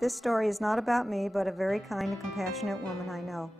This story is not about me, but a very kind and compassionate woman I know.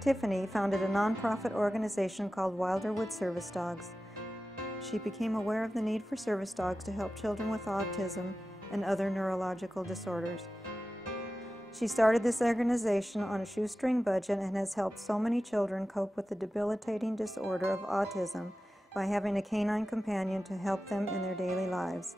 Tiffany founded a nonprofit organization called Wilderwood Service Dogs. She became aware of the need for service dogs to help children with autism and other neurological disorders. She started this organization on a shoestring budget and has helped so many children cope with the debilitating disorder of autism by having a canine companion to help them in their daily lives.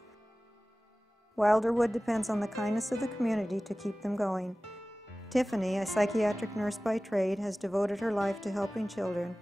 Wilderwood depends on the kindness of the community to keep them going. Tiffany, a psychiatric nurse by trade, has devoted her life to helping children,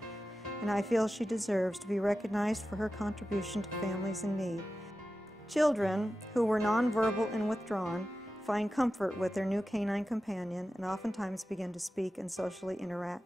and I feel she deserves to be recognized for her contribution to families in need. Children who were nonverbal and withdrawn find comfort with their new canine companion and oftentimes begin to speak and socially interact.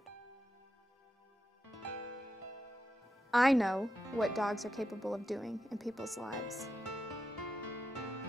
I know what dogs are capable of doing in people's lives.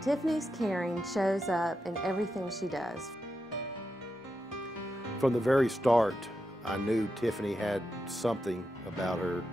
Tiffany's caring shows up in everything she does. From the very start, I knew Tiffany had something about her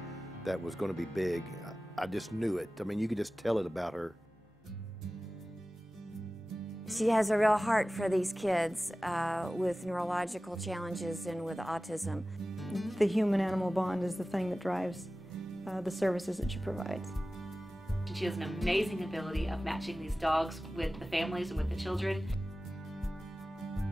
that was going to be big. I just knew it. I mean, you could just tell it about her. She has a real heart for these kids uh, with neurological challenges and with autism. The human-animal bond is the thing that drives uh, the services that she provides. She has an amazing ability of matching these dogs with the families and with the children.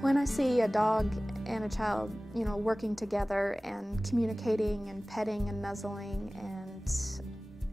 When I see a dog and a child, you know, working together and communicating and petting and nuzzling and,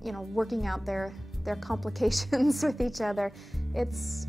you know, working out their, their complications with each other, it's,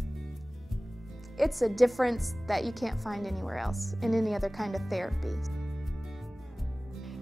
it's a difference that you can't find anywhere else in any other kind of therapy.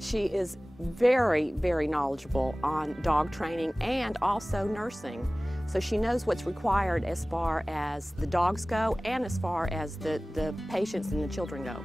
She is very, very knowledgeable on dog training and also nursing. So she knows what's required as far as the dogs go and as far as the, the patients and the children go.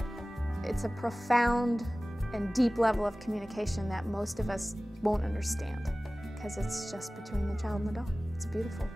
It's a profound and deep level of communication that most of us won't understand because it's just between the child and the dog. It's beautiful.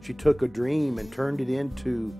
She took a dream and turned it into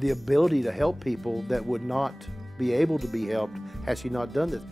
the ability to help people that would not be able to be helped had she not done this.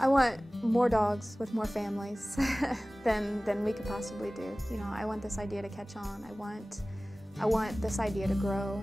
I want more dogs with more families than, than we could possibly do. You know, I want this idea to catch on. I want, I want this idea to grow.